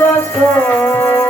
Just go.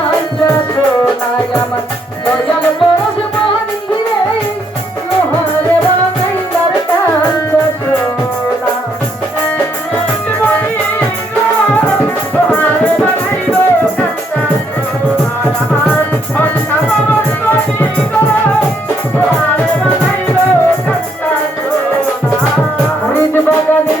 Thank you.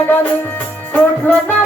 বাগানে ফুটলো না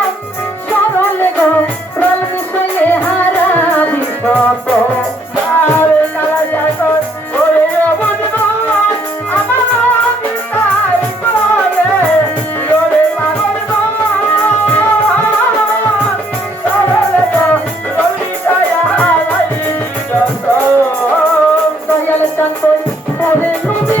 তারপর পরে নদী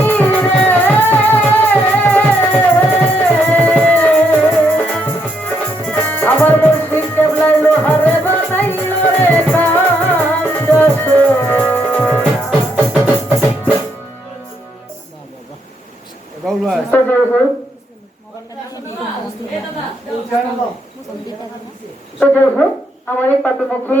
আমার এই পাত্র পক্ষে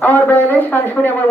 আমার বয়ানের সান শুনে আমার